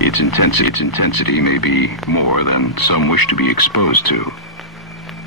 its intensity, its intensity may be more than some wish to be exposed to.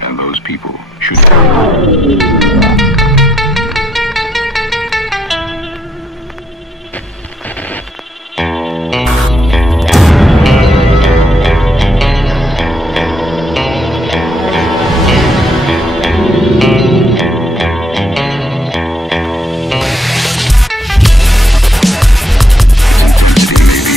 And those people should.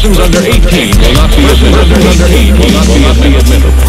Persons under 18 will not be admitted. Persons under 18 will not be admitted.